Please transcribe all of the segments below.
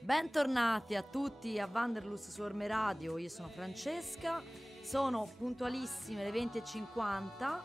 Bentornati a tutti a Wanderlust su Orme Radio, io sono Francesca, sono puntualissime le 20.50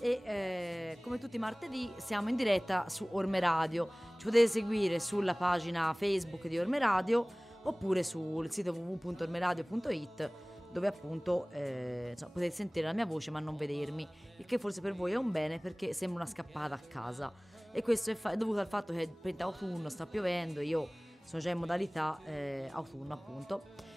e eh, come tutti i martedì siamo in diretta su Orme Radio. Ci potete seguire sulla pagina Facebook di Orme Radio oppure sul sito www.ormeradio.it dove appunto eh, insomma, potete sentire la mia voce ma non vedermi, il che forse per voi è un bene perché sembra una scappata a casa. E questo è, fa- è dovuto al fatto che è autunno, sta piovendo, io sono già in modalità eh, autunno appunto.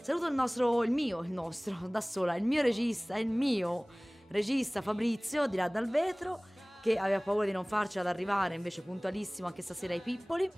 Saluto il nostro, il mio, il nostro, da sola, il mio regista, il mio regista Fabrizio di là dal vetro che aveva paura di non farcela ad arrivare, invece puntualissimo anche stasera ai pippoli.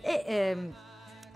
E ehm,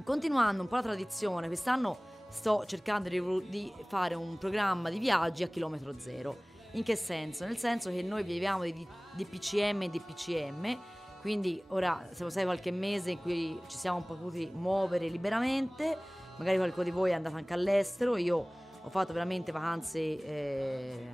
continuando un po' la tradizione, quest'anno sto cercando di, fare un programma di viaggi a chilometro zero. In che senso? Nel senso che noi viviamo di, di PCM e di PCM, quindi ora siamo stati qualche mese in cui ci siamo potuti muovere liberamente, magari qualcuno di voi è andato anche all'estero, io ho fatto veramente vacanze eh,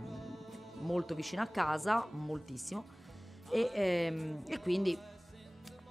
molto vicino a casa, moltissimo, e, ehm, e quindi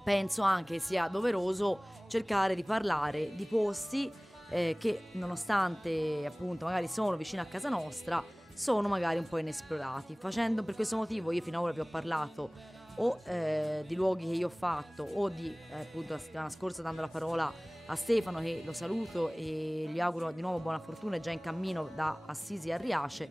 penso anche sia doveroso cercare di parlare di posti eh, che nonostante appunto magari sono vicino a casa nostra sono magari un po' inesplorati. Facendo per questo motivo io fino ad ora vi ho parlato o eh, di luoghi che io ho fatto o di eh, appunto la settimana scorsa dando la parola a Stefano che lo saluto e gli auguro di nuovo buona fortuna è già in cammino da Assisi a Riace.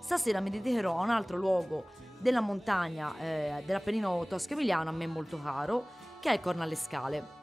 Stasera mi dedicherò a un altro luogo della montagna eh, dell'Appennino tosco-emiliano a me molto caro che è il Cornalle Scale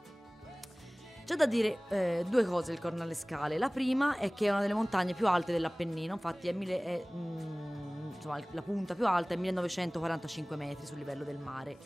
c'è da dire eh, due cose del Cornalle Scale. La prima è che è una delle montagne più alte dell'Appennino, infatti è mille, è, mm, insomma, la punta più alta è 1945 metri sul livello del mare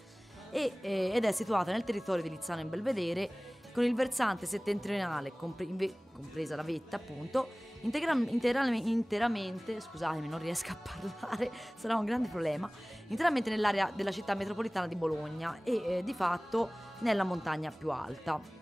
e, eh, ed è situata nel territorio di Lizzano in Belvedere con il versante settentrionale, compre- compresa la vetta appunto, integra- intera- interamente, scusatemi non riesco a parlare, sarà un grande problema, interamente nell'area della città metropolitana di Bologna e eh, di fatto nella montagna più alta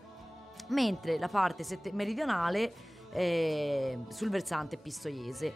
mentre la parte sette- meridionale è sul versante pistoiese.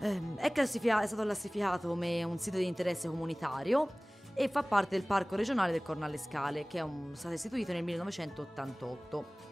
Ehm, È, è stato classificato come un sito di interesse comunitario e fa parte del parco regionale del Cornalle Scale, che è un- stato istituito nel 1988.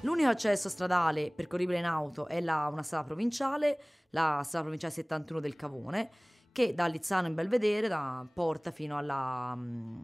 L'unico accesso stradale percorribile in auto è la- una strada provinciale, la strada provinciale 71 del Cavone, che da Lizzano in Belvedere da, porta fino alla mm,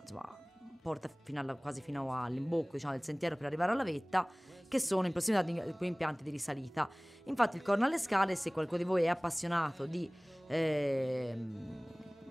insomma, porta fino alla, quasi fino all'imbocco diciamo, del sentiero per arrivare alla vetta, che sono in prossimità di alcuni impianti di risalita. Infatti il Corno alle Scale, se qualcuno di voi è appassionato di, eh,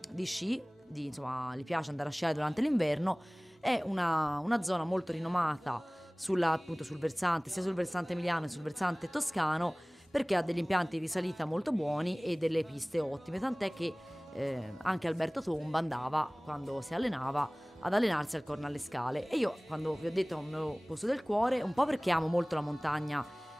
di sci, di, insomma, gli piace andare a sciare durante l'inverno, è una, una zona molto rinomata sulla, appunto, sul versante, sia sul versante emiliano che sul versante toscano, perché ha degli impianti di risalita molto buoni e delle piste ottime, tant'è che eh, anche Alberto Tomba andava, quando si allenava, ad allenarsi al Corno alle Scale. E io, quando vi ho detto il mio posto del cuore, un po' perché amo molto la montagna,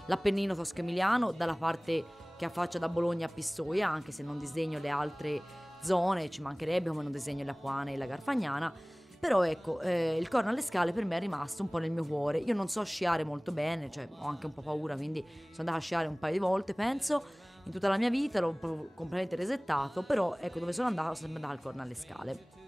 l'Appennino tosco-emiliano, dalla parte che affaccia da Bologna a Pistoia, anche se non disegno le altre zone, ci mancherebbe come non disegno la Puane e la Garfagnana. Però ecco, eh, il corno alle scale per me è rimasto un po' nel mio cuore. Io non so sciare molto bene, cioè ho anche un po' paura, quindi sono andata a sciare un paio di volte, penso, in tutta la mia vita, l'ho completamente resettato, però ecco dove sono andata, sono sempre andata al corno alle scale.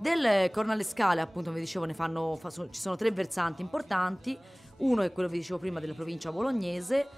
Del Corno alle Scale, appunto, vi dicevo, fanno, fa- so- ci sono tre versanti importanti. Uno è quello che vi dicevo prima della provincia bolognese,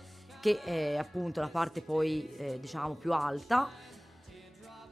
che è appunto la parte poi, eh, diciamo, più alta.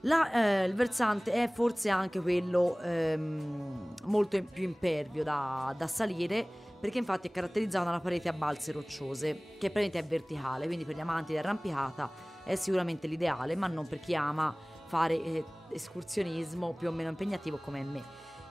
La- eh, il versante è forse anche quello ehm, molto più impervio da, da salire, perché infatti è caratterizzato da una parete a balze rocciose, che praticamente è verticale, quindi per gli amanti di arrampicata è sicuramente l'ideale, ma non per chi ama fare eh, escursionismo più o meno impegnativo come me.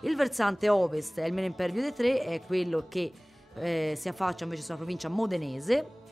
Il versante ovest è il meno impervio dei tre, è quello che eh, si affaccia invece sulla provincia modenese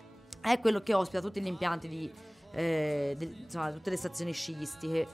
è quello che ospita tutti gli impianti di, eh, de, insomma, tutte le stazioni sciistiche.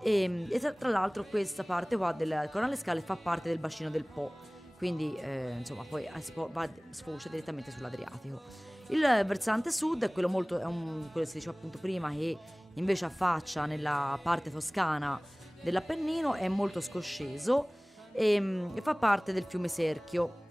E, e tra, l'altro questa parte qua del Coronale Scale fa parte del bacino del Po, quindi eh, insomma poi eh, va, sfocia direttamente sull'Adriatico. Il versante sud è quello molto, è un, quello che si diceva appunto prima, che invece affaccia nella parte toscana dell'Appennino, è molto scosceso e, e fa parte del fiume Serchio,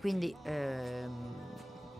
quindi ehm,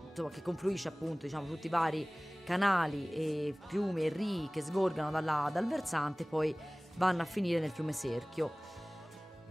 insomma, che confluisce appunto diciamo, tutti i vari canali e fiumi e rii che sgorgano dalla, dal versante poi vanno a finire nel fiume Serchio.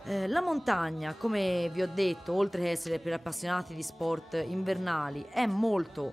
Eh, la montagna, come vi ho detto, oltre che essere per appassionati di sport invernali, è molto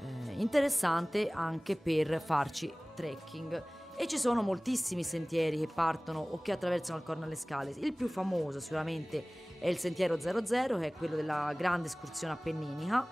eh, interessante anche per farci trekking e ci sono moltissimi sentieri che partono o che attraversano il Corno alle Scale. Il più famoso sicuramente è il sentiero 00 che è quello della grande escursione appenninica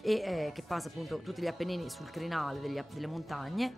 e eh, che passa appunto tutti gli Appennini sul crinale degli, delle montagne.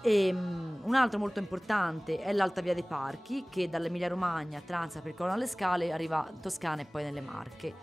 E, um, un altro molto importante è l'Alta Via dei Parchi che dall'Emilia Romagna transa per Corno alle Scale, arriva in Toscana e poi nelle Marche.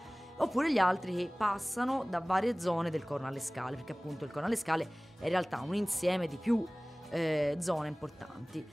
Oppure gli altri che passano da varie zone del Corno alle Scale, perché appunto il Corno alle Scale è in realtà un insieme di più eh, zone importanti.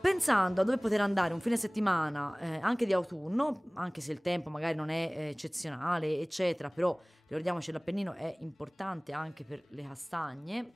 Pensando a dove poter andare un fine settimana eh, anche di autunno, anche se il tempo magari non è eh, eccezionale, eccetera, però ricordiamoci l'Appennino è importante anche per le castagne,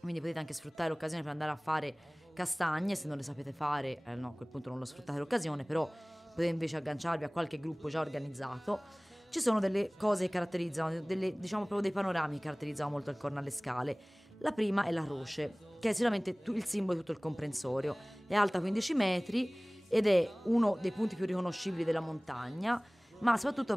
quindi potete anche sfruttare l'occasione per andare a fare castagne, se non le sapete fare, eh, no, a quel punto non lo sfruttate l'occasione, però potete invece agganciarvi a qualche gruppo già organizzato. Ci sono delle cose che caratterizzano, delle, diciamo proprio dei panorami che caratterizzano molto il Corno alle Scale. La prima è la Roce, che è sicuramente il simbolo di tutto il comprensorio. È alta 15 metri ed è uno dei punti più riconoscibili della montagna, ma soprattutto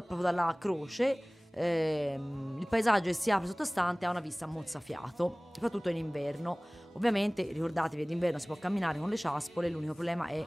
proprio dalla croce ehm, il paesaggio che si apre sottostante ha una vista mozzafiato, soprattutto in inverno. Ovviamente ricordatevi d'inverno si può camminare con le ciaspole, l'unico problema è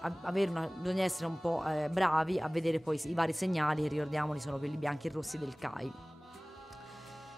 una, bisogna essere un po' eh, bravi a vedere poi i vari segnali ricordiamoli sono quelli bianchi e rossi del CAI.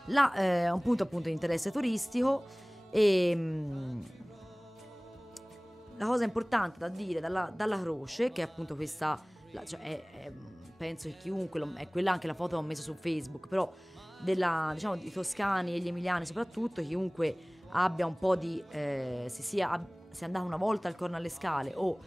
Là eh, è un punto appunto di interesse turistico e mh, mm, la cosa importante da dire dalla, dalla croce, che è appunto questa, la, cioè è, è, penso che chiunque, lo, è quella anche la foto che ho messo su Facebook, però della, diciamo, di toscani e gli emiliani soprattutto, chiunque abbia un po' di, eh, si sia, sia andato una volta al Corno alle Scale o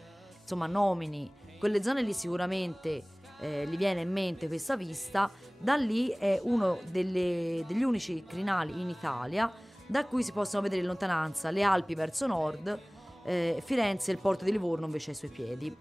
insomma nomini quelle zone lì sicuramente eh, gli viene in mente questa vista, da lì è uno delle, degli unici crinali in Italia da cui si possono vedere in lontananza le Alpi verso nord, eh, Firenze e il porto di Livorno invece ai suoi piedi.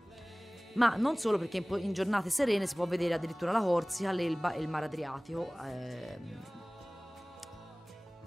Ma non solo perché in, in giornate serene si può vedere addirittura la Corsica, l'Elba e il Mar Adriatico. Ehm,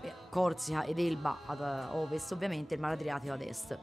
eh, Corsica ed Elba ad ovest, ovviamente il Mar Adriatico ad est.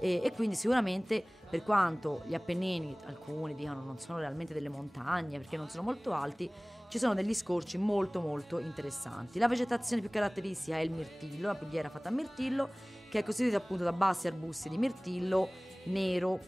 E, e, quindi sicuramente per quanto gli Appennini, alcuni dicono non sono realmente delle montagne perché non sono molto alti, ci sono degli scorci molto molto interessanti. La vegetazione più caratteristica è il mirtillo, la pugliera fatta a mirtillo, che è costituita appunto da bassi arbusti di mirtillo nero.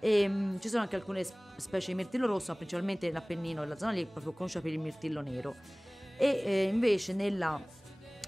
E, um, ci sono anche alcune specie di mirtillo rosso, ma principalmente l'Appennino e la zona lì è proprio conosciuta per il mirtillo nero. E eh, invece nella,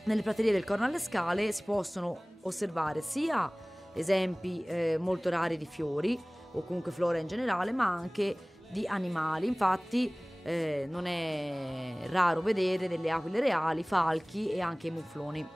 nelle praterie del Corno alle Scale si possono osservare sia esempi eh, molto rari di fiori o comunque flora in generale, ma anche di animali. Infatti eh, non è raro vedere delle aquile reali, falchi e anche mufloni,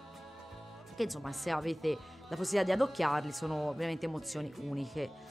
che insomma se avete la possibilità di adocchiarli sono veramente emozioni uniche.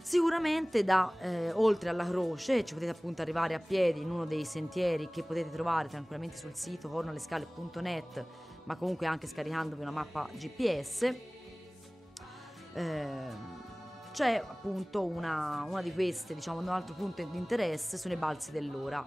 Sicuramente da eh, oltre alla croce ci potete appunto arrivare a piedi in uno dei sentieri che potete trovare tranquillamente sul sito cornolescale.net ma comunque anche scaricandovi una mappa GPS eh, c'è appunto una, una, di queste, diciamo, un altro punto di interesse sono i balzi dell'ora,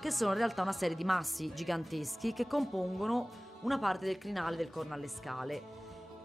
che sono in realtà una serie di massi giganteschi che compongono una parte del crinale del Corno alle Scale.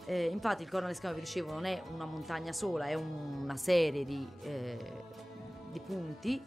Eh, infatti il Corno alle Scale, vi dicevo, non è una montagna sola, è un, una serie di, eh, di punti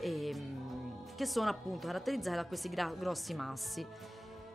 ehm, che sono appunto caratterizzati da questi gra- grossi massi.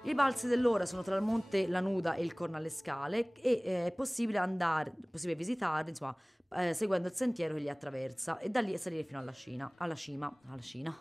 I balzi dell'ora sono tra il monte Lanuda e il Corno alle Scale e eh, è possibile andare, possibile visitarli, insomma, eh, seguendo il sentiero che li attraversa e da lì salire fino alla Cina, alla cima, alla Cina.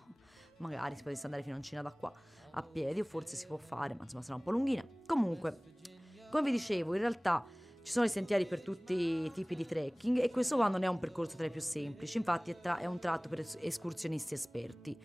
Magari si potesse andare fino in Cina da qua a piedi o forse si può fare, ma insomma sarà un po' lunghina. Comunque, come vi dicevo, in realtà ci sono i sentieri per tutti i tipi di trekking e questo qua non è un percorso tra i più semplici, infatti è, tra- è un tratto per escursionisti esperti.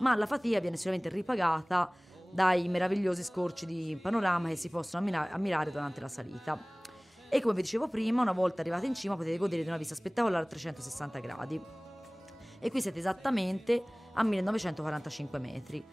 Ma la fatica viene sicuramente ripagata dai meravigliosi scorci di panorama che si possono ammira- ammirare durante la salita. E come vi dicevo prima, una volta arrivati in cima potete godere di una vista spettacolare a 360 gradi. E qui siete esattamente a 1945 metri.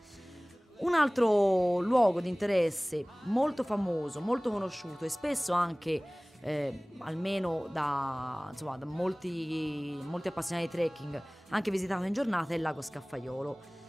Un altro luogo di interesse molto famoso, molto conosciuto e spesso anche, eh, almeno da, insomma, da molti, molti appassionati di trekking, anche visitato in giornata, è il lago Scaffaiolo.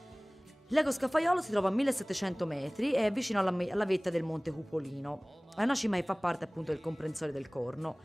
Il lago Scaffaiolo si trova a 1700 metri e è vicino alla, alla vetta del Monte Cupolino. È una cima che fa parte appunto del comprensorio del Corno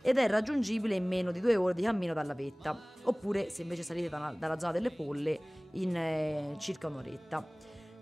ed è raggiungibile in meno di due ore di cammino dalla vetta, oppure se invece salite dalla, dalla zona delle Polle in eh, circa un'oretta.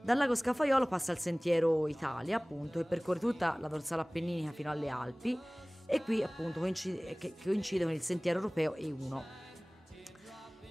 Dal lago Scafaiolo passa il sentiero Italia, appunto, che percorre tutta la dorsale appenninica fino alle Alpi e qui appunto coincide, che coincide con il sentiero europeo E1.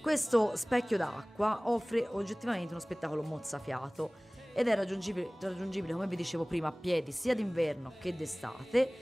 Questo specchio d'acqua offre oggettivamente uno spettacolo mozzafiato ed è raggiungibile, raggiungibile come vi dicevo prima, a piedi sia d'inverno che d'estate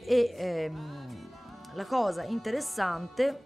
e ehm, la cosa interessante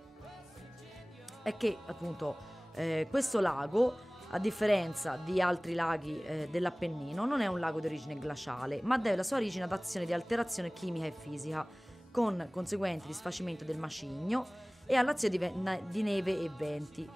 è che appunto eh, questo lago a differenza di altri laghi eh, dell'Appennino, non è un lago di origine glaciale, ma deve la sua origine ad azione di alterazione chimica e fisica, con conseguente disfacimento del macigno e all'azione di, di neve e venti.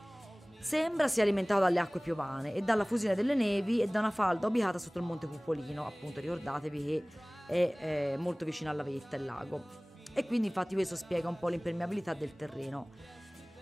Sembra sia alimentato dalle acque piovane e dalla fusione delle nevi e da una falda ubicata sotto il monte Cupolino, appunto ricordatevi che è eh, molto vicino alla vetta il lago. E quindi infatti questo spiega un po' l'impermeabilità del terreno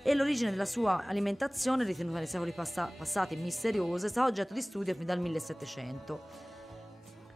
e l'origine della sua alimentazione, ritenuta nei secoli passa- passati misteriosa, è stata oggetto di studio fin dal 1700.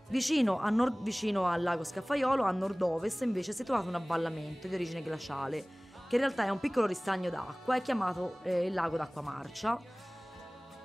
Vicino, nord, vicino, al lago Scaffaiolo, a nord-ovest, invece è situato un avvallamento di origine glaciale, che in realtà è un piccolo ristagno d'acqua, è chiamato eh, il lago d'acqua marcia.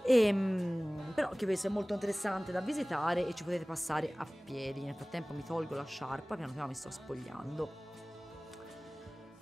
E, ehm, però che questo è molto interessante da visitare e ci potete passare a piedi. Nel frattempo mi tolgo la sciarpa, piano piano mi sto spogliando.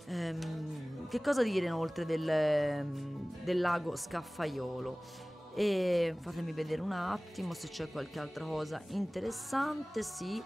Ehm, che cosa dire inoltre del, ehm, del lago Scaffaiolo? E fatemi vedere un attimo se c'è qualche altra cosa interessante. Sì,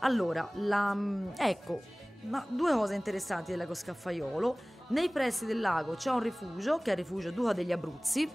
allora, la, mm, ecco, ma due cose interessanti del lago Scaffaiolo. Nei pressi del lago c'è un rifugio, che è il rifugio Duca degli Abruzzi,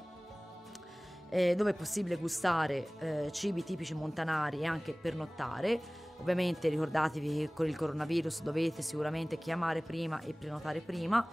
eh, dove è possibile gustare eh, cibi tipici montanari e anche pernottare. Ovviamente ricordatevi che con il coronavirus dovete sicuramente chiamare prima e prenotare prima.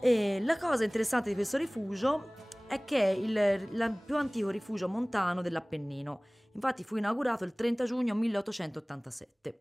E la cosa interessante di questo rifugio è che è il, più antico rifugio montano dell'Appennino. Infatti fu inaugurato il 30 giugno 1887.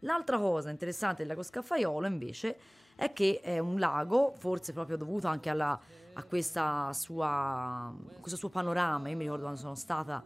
L'altra cosa interessante del lago Scaffaiolo invece è che è un lago, forse proprio dovuto anche alla, a sua, questo suo panorama. Io mi ricordo quando sono stata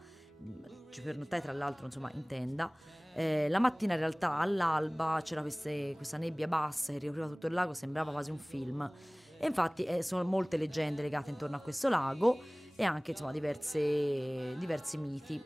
ci pernottai tra l'altro insomma in tenda. Eh, la mattina in realtà all'alba c'era queste, questa nebbia bassa che ricopriva tutto il lago, sembrava quasi un film. E infatti eh, sono molte leggende legate intorno a questo lago e anche insomma diverse, diversi miti.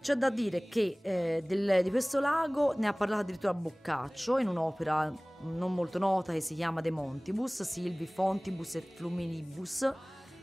C'è da dire che eh, del, di questo lago ne ha parlato addirittura Boccaccio in un'opera non molto nota che si chiama De Montibus, Silvi Fontibus et Fluminibus.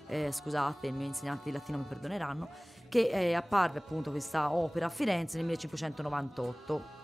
Eh, scusate, i miei insegnanti di latino mi perdoneranno che eh, apparve appunto questa opera a Firenze nel 1598.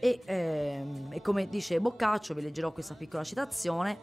E, ehm, e, come dice Boccaccio, vi leggerò questa piccola citazione,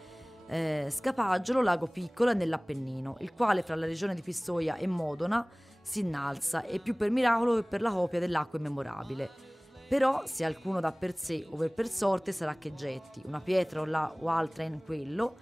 eh, Scapaggiolo, lago piccolo, è nell'Appennino, il quale fra la regione di Pistoia e Modona si innalza, e più per miracolo che per la copia dell'acqua immemorabile. Però se alcuno dà per sé o per sorte sarà che getti una pietra o, la, o altra in quello,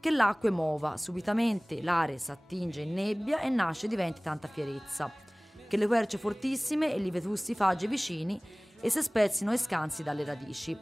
che l'acqua muova, subitamente l'area s'attinge in nebbia e nasce e diventa tanta fierezza, che le querce fortissime e li vetusti faggi vicini e se spezzino e scansi dalle radici.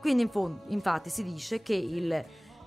Quindi in fondo, infatti si dice che il,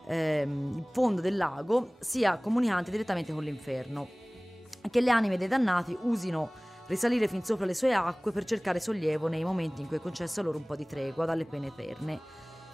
ehm, il fondo del lago sia comunicante direttamente con l'inferno. Che le anime dei dannati usino risalire fin sopra le sue acque per cercare sollievo nei momenti in cui è concesso loro un po' di tregua dalle pene eterne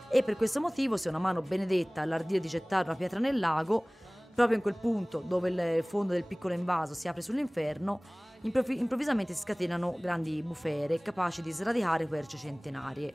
e per questo motivo se una mano benedetta ha l'ardire di gettare una pietra nel lago, proprio in quel punto dove il fondo del piccolo invaso si apre sull'inferno, improv- improvvisamente si scatenano grandi bufere capaci di sradicare querce centenarie.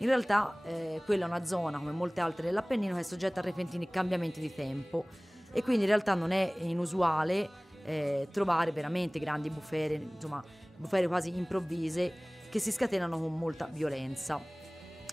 In realtà eh, quella è una zona, come molte altre dell'Appennino, che è soggetta a repentini cambiamenti di tempo e quindi in realtà non è inusuale eh, trovare veramente grandi bufere, insomma bufere quasi improvvise che si scatenano con molta violenza.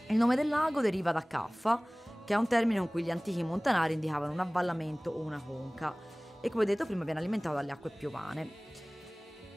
Il nome del lago deriva da caffa, che è un termine con cui gli antichi montanari indicavano un avvallamento o una conca, e come detto prima viene alimentato dalle acque piovane.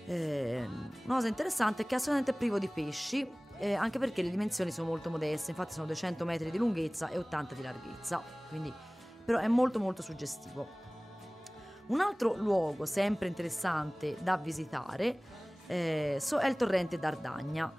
Eh, una cosa interessante è che è assolutamente privo di pesci, eh, anche perché le dimensioni sono molto modeste, infatti sono 200 metri di lunghezza e 80 di larghezza, quindi però è molto molto suggestivo. Un altro luogo sempre interessante da visitare eh, è il torrente d'Ardagna.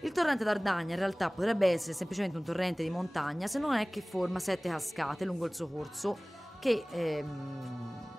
Il torrente d'Ardagna in realtà potrebbe essere semplicemente un torrente di montagna se non è che forma sette cascate lungo il suo corso che ehm,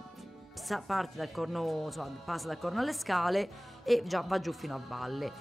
dal corno, insomma, passa dal corno alle scale e già va giù fino a valle.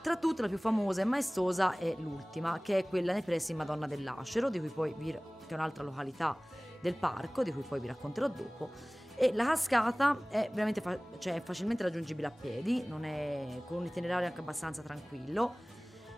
Tra tutte la più famosa e maestosa è l'ultima, che è quella nei pressi Madonna dell'Acero, di cui poi vi, che è un'altra località del parco, di cui poi vi racconterò dopo. E la cascata è veramente fa- cioè, facilmente raggiungibile a piedi, è, con un itinerario anche abbastanza tranquillo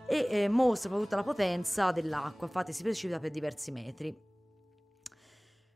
e eh, mostra proprio tutta la potenza dell'acqua, infatti si precipita per diversi metri.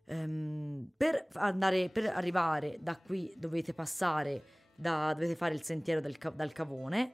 Um, per, andare, per arrivare da qui dovete passare, da, dovete fare il sentiero del, dal cavone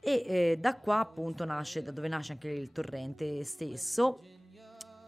e eh, da qua appunto nasce, da dove nasce anche il torrente stesso,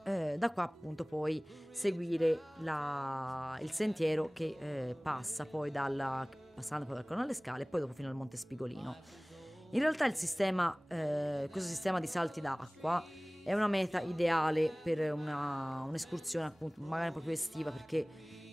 eh, da qua appunto poi seguire la, il sentiero che eh, passa poi dalla, passando poi dal Corno alle Scale e poi dopo fino al Monte Spigolino. In realtà sistema, eh, questo sistema di salti d'acqua è una meta ideale per una, un'escursione appunto magari proprio estiva perché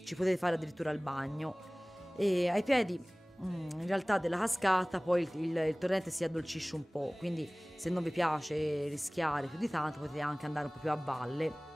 ci potete fare addirittura il bagno e ai piedi in realtà della cascata poi il, il, il, torrente si addolcisce un po' quindi se non vi piace rischiare più di tanto potete anche andare un po' più a valle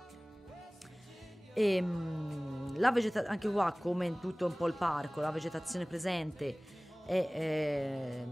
e mm, la vegetazione anche qua come in tutto un po' il parco la vegetazione presente è eh,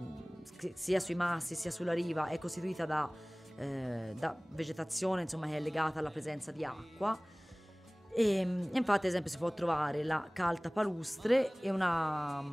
sia sui massi sia sulla riva è costituita da eh, da vegetazione insomma, che è legata alla presenza di acqua. E, mm, infatti, ad esempio, si può trovare la calta palustre e una,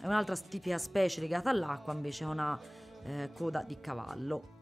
mm, un'altra tipica specie legata all'acqua invece è una eh, coda di cavallo.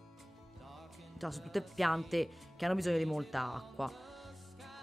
Cioè, sono tutte piante che hanno bisogno di molta acqua.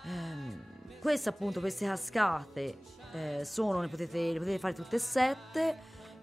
Eh, queste appunto, queste cascate eh, sono, ne potete, le potete fare tutte e sette.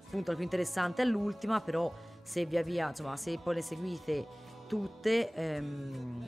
Appunto, la più interessante è l'ultima, però se via via, insomma, se poi le seguite tutte, ehm,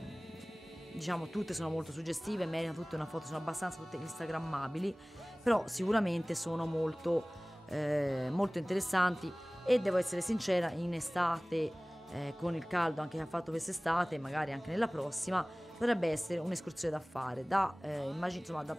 diciamo tutte sono molto suggestive, meritano tutte una foto, sono abbastanza tutte instagrammabili, però sicuramente sono molto, eh, molto interessanti e devo essere sincera, in estate, eh, con il caldo anche che ha fatto quest'estate, magari anche nella prossima, potrebbe essere un'escursione da fare, da, eh, immagino, insomma, da,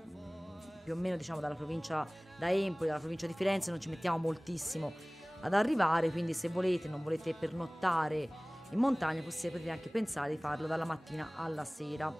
più o meno diciamo dalla provincia da Empoli, dalla provincia di Firenze, non ci mettiamo moltissimo ad arrivare, quindi se volete, non volete pernottare in montagna potete anche pensare di farlo dalla mattina alla sera.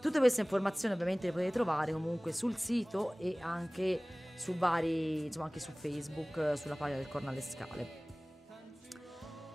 Tutte queste informazioni ovviamente le potete trovare comunque sul sito e anche su vari, insomma anche su Facebook, sulla pagina del Corno alle Scale.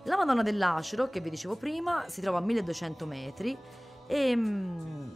La Madonna dell'Acero, che vi dicevo prima, si trova a 1200 metri e, mm,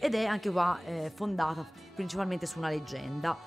ed è anche qua eh, fondata principalmente su una leggenda.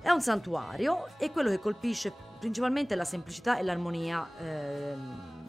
È un santuario e quello che colpisce principalmente è la semplicità e l'armonia eh,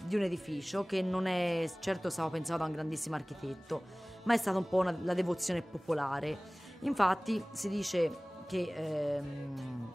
di un edificio che non è certo stato pensato da un grandissimo architetto, ma è stata un po' una, la devozione popolare. Infatti si dice che ehm,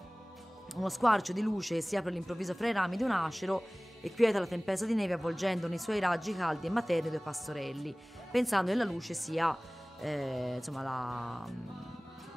uno squarcio di luce si apre all'improvviso fra i rami di un acero e quieta la tempesta di neve avvolgendo nei suoi raggi caldi e materni due pastorelli, pensando che la luce sia eh, insomma la,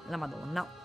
la Madonna.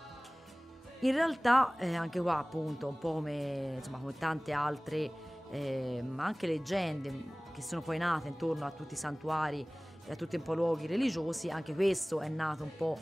In realtà eh, anche qua appunto un po' come, insomma, come tante altre eh, ma anche leggende che sono poi nate intorno a tutti i santuari e a tutti un po' luoghi religiosi, anche questo è nato un po',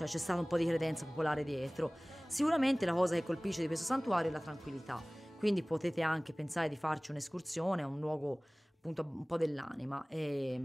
cioè c'è stata un po' di credenza popolare dietro. Sicuramente la cosa che colpisce di questo santuario è la tranquillità, quindi potete anche pensare di farci un'escursione a un luogo appunto un po' dell'anima e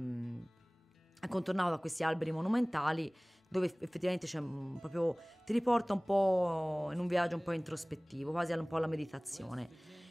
è contornato da questi alberi monumentali dove effettivamente c'è un, proprio ti riporta un po' in un viaggio un po' introspettivo, quasi un po' alla meditazione.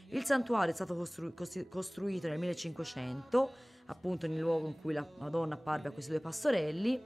Il santuario è stato costru- costruito nel 1500, appunto nel luogo in cui la Madonna apparve a questi due pastorelli.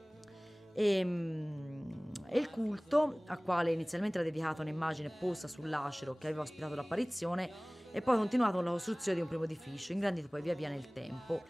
E, mm, e, il culto, a quale inizialmente era dedicata un'immagine posta sull'acero che aveva ospitato l'apparizione, e poi continuato con la costruzione di un primo edificio, ingrandito poi via via nel tempo.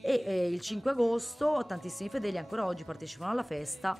E eh, il 5 agosto tantissimi fedeli ancora oggi partecipano alla festa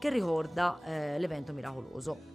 che ricorda eh, l'evento miracoloso.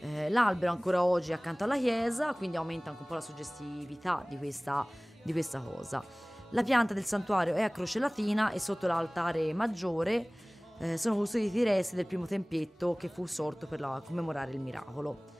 Eh, l'albero ancora oggi è accanto alla chiesa, quindi aumenta anche un po' la suggestività di questa, di questa cosa. La pianta del santuario è a croce latina e sotto l'altare maggiore eh, sono custoditi i resti del primo tempietto che fu sorto per la, commemorare il miracolo.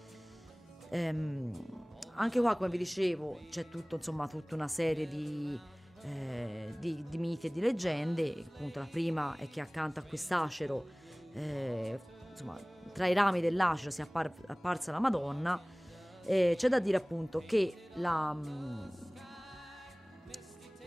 Ehm, anche qua, come vi dicevo, c'è tutto, insomma, tutta una serie di, eh, di, di miti e di leggende. Appunto, la prima è che accanto a quest'acero, eh, insomma, tra i rami dell'acero si è appar- apparsa la Madonna. Eh, c'è da dire appunto che la, mm,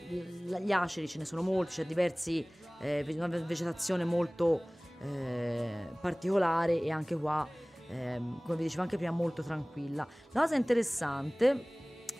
gli aceri ce ne sono molti, c'è diversi, eh, una vegetazione molto eh, particolare e anche qua, ehm, come vi dicevo anche prima, molto tranquilla. La cosa interessante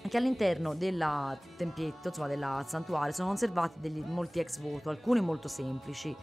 è che all'interno della tempietto, insomma del santuario, sono conservati degli, molti ex voto, alcuni molto semplici.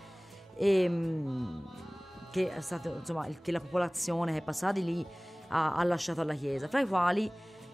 E, ehm, che, stato, insomma, che la popolazione che è passata di lì ha, ha lasciato alla chiesa, fra i quali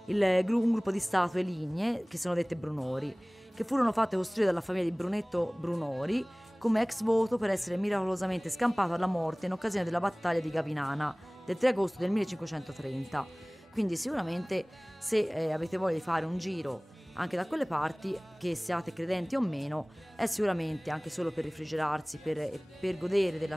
il, un gruppo di statue lignee che sono dette Brunori che furono fatte costruire dalla famiglia di Brunetto Brunori come ex voto per essere miracolosamente scampato alla morte in occasione della battaglia di Gavinana del 3 agosto del 1530. Quindi sicuramente se eh, avete voglia di fare un giro anche da quelle parti, che siate credenti o meno, è sicuramente anche solo per rifrigerarsi, per, per godere della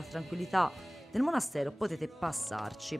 tranquillità del monastero, potete passarci.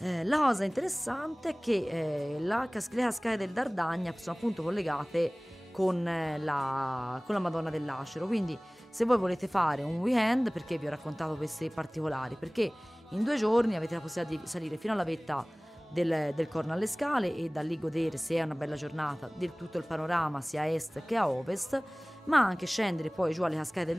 Eh, la cosa interessante è che eh, la, le cascate del Dardagna sono appunto collegate con eh, la, con la Madonna dell'Acero. Quindi se voi volete fare un weekend, perché vi ho raccontato questi particolari? Perché in due giorni avete la possibilità di salire fino alla vetta del, del Corno alle Scale e da lì godere, se è una bella giornata, di tutto il panorama sia a est che a ovest, ma anche scendere poi giù alle cascate del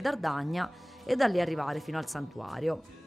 Dardagna e da lì arrivare fino al santuario.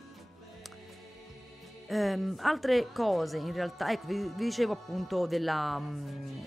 Um, altre cose in realtà, ecco, vi, vi dicevo appunto della, um,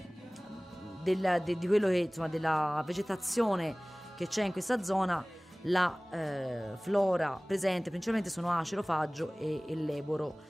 della, de, di quello che, insomma, della vegetazione che c'è in questa zona, la eh, flora presente principalmente sono acero, faggio e, e leboro.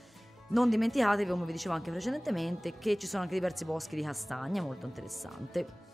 Non dimenticatevi, come vi dicevo anche precedentemente, che ci sono anche diversi boschi di castagna, molto interessante.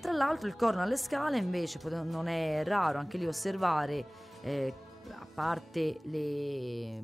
Tra l'altro il corno alle scale invece non è raro anche lì osservare, eh, a parte le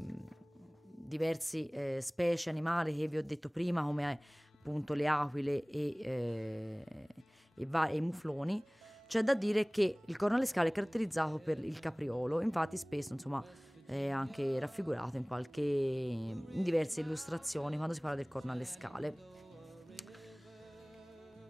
diverse eh, specie animali che vi ho detto prima, come appunto le aquile e, eh, e, va- e i mufloni, c'è da dire che il corno alle scale è caratterizzato per il capriolo, infatti spesso insomma è anche raffigurato in, qualche, in diverse illustrazioni quando si parla del corno alle scale.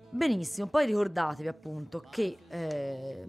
Benissimo, poi ricordatevi appunto che eh,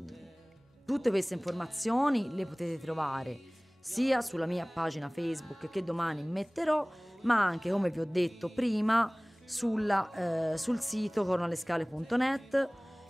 tutte queste informazioni le potete trovare sia sulla mia pagina Facebook che domani metterò, ma anche come vi ho detto prima sulla, eh, sul sito cornalescale.net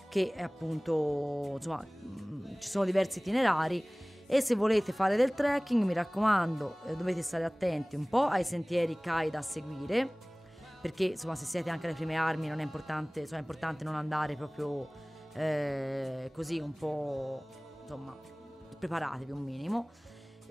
che è appunto insomma mh, ci sono diversi itinerari. E se volete fare del trekking mi raccomando eh, dovete stare attenti un po' ai sentieri CAI da seguire perché insomma se siete anche alle prime armi non è importante, insomma, è importante non andare proprio eh, così un po' insomma preparatevi un minimo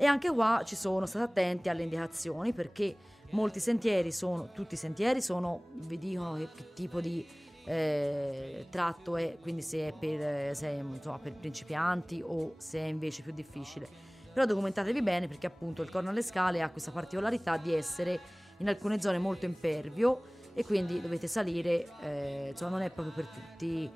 e anche qua ci sono state attenti alle indicazioni perché molti sentieri sono, tutti i sentieri sono, vi dicono che, che tipo di eh, tratto è, quindi se è, per, se è insomma, per principianti o se è invece più difficile. Però documentatevi bene perché appunto il corno alle scale ha questa particolarità di essere in alcune zone molto impervio e quindi dovete salire, eh, insomma non è proprio per tutti,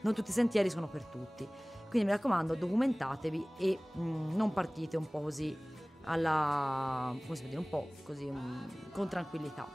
non tutti i sentieri sono per tutti. Quindi mi raccomando documentatevi e mh, mm, non partite un po' così alla, come si può dire, un po' così um, con tranquillità.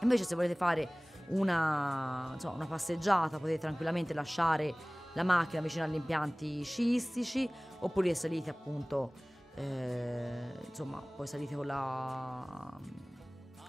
Invece se volete fare una, insomma, una passeggiata potete tranquillamente lasciare la macchina vicino agli impianti sciistici oppure salite appunto, eh, insomma, poi salite con la,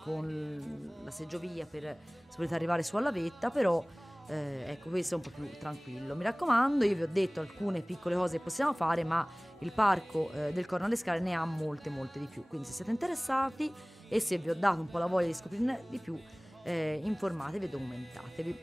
con la seggiovia per se volete arrivare su alla vetta, però eh, ecco, questo è un po' più tranquillo. Mi raccomando, io vi ho detto alcune piccole cose che possiamo fare, ma il parco eh, del Corno alle Scale ne ha molte, molte di più. Quindi se siete interessati e se vi ho dato un po' la voglia di scoprirne di più, eh, informatevi e documentatevi.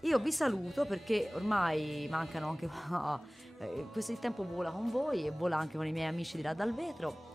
Io vi saluto perché ormai mancano anche eh, questo il tempo vola con voi e vola anche con i miei amici di là dal vetro.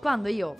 Quando io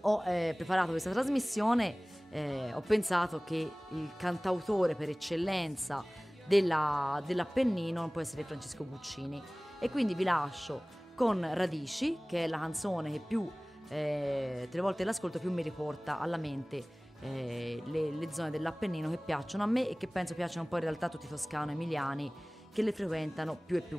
ho eh, preparato questa trasmissione eh, ho pensato che il cantautore per eccellenza della, dell'Appennino non può essere Francesco Guccini e quindi vi lascio con Radici che è la canzone che più eh, tre volte l'ascolto più mi riporta alla mente eh, le, le, zone dell'Appennino che piacciono a me e che penso piacciono un po' in realtà a tutti i toscano emiliani che le frequentano più e più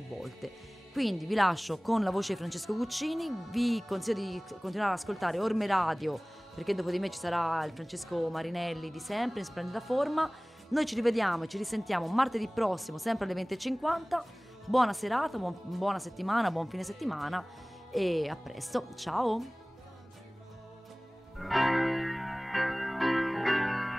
volte. Quindi vi lascio con la voce di Francesco Guccini, vi consiglio di continuare ad ascoltare Orme Radio perché dopo di me ci sarà il Francesco Marinelli di sempre in splendida forma. Noi ci rivediamo e ci risentiamo martedì prossimo sempre alle 20.50. Buona serata, buon, buona settimana, buon fine settimana e a presto. Ciao!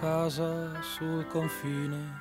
Casa sul confine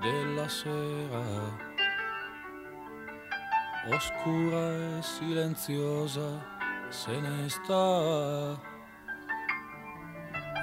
della sera, oscura e silenziosa, se ne sta.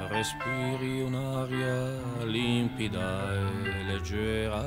Respiri un'aria limpida e leggera.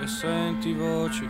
E senti voci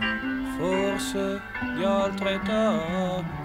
forse di altra età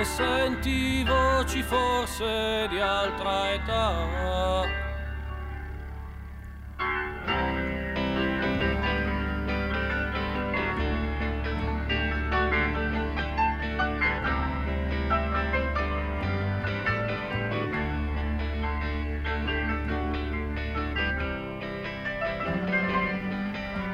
e senti voci forse di altra età.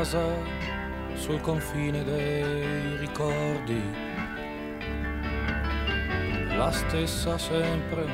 Casa sul confine dei ricordi, la stessa sempre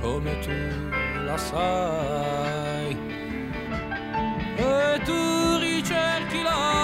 come tu la sai. E tu ricerchi là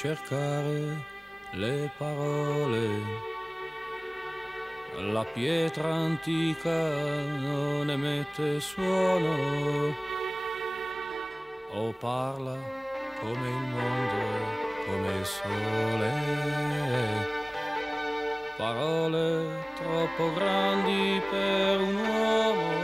cercare le parole. La pietra antica non emette suono, o parla come il mondo come il sole. Parole troppo grandi per un uomo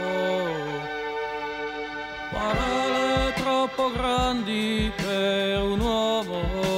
parole troppo grandi per un uomo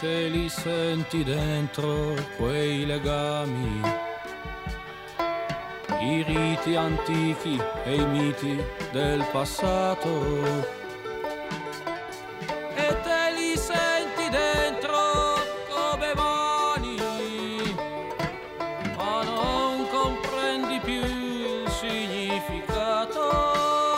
te li senti dentro quei legami, i riti antichi e i miti del passato.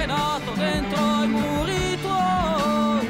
Che è nato dentro ai muri tuoi.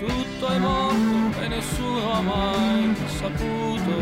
Tutto è morto e nessuno ha mai saputo.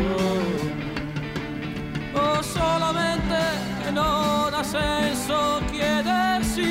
O solamente che non ha senso chiedersi.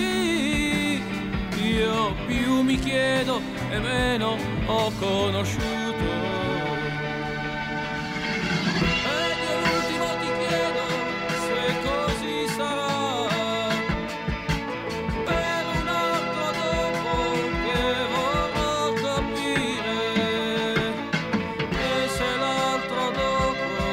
Io più mi chiedo e meno ho conosciuto.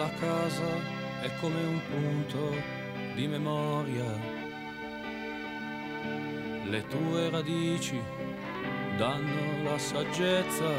La casa è come un punto di memoria. Le tue radici danno la saggezza.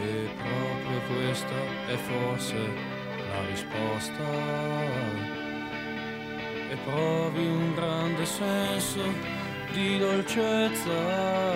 E proprio questa è forse la risposta. E provi un grande senso di dolcezza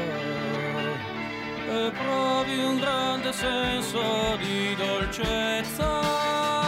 e provi un grande senso di dolcezza.